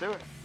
Let's do it.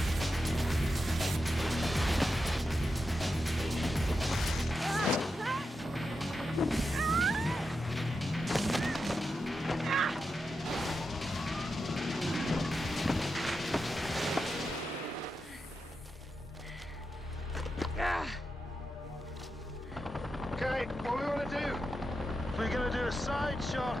A side shot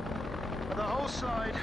the whole side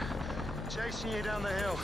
chasing you down the hill.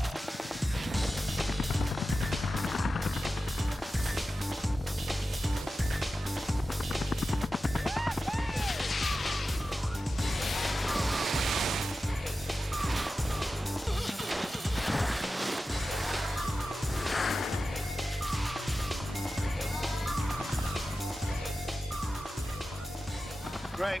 Great.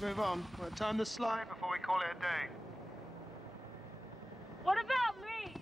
Move on. We'll time the slide before we call it a day. What about me?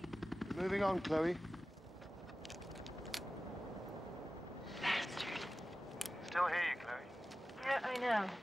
Moving on, Chloe. Bastard. Still hear you, Chloe. Yeah, I know.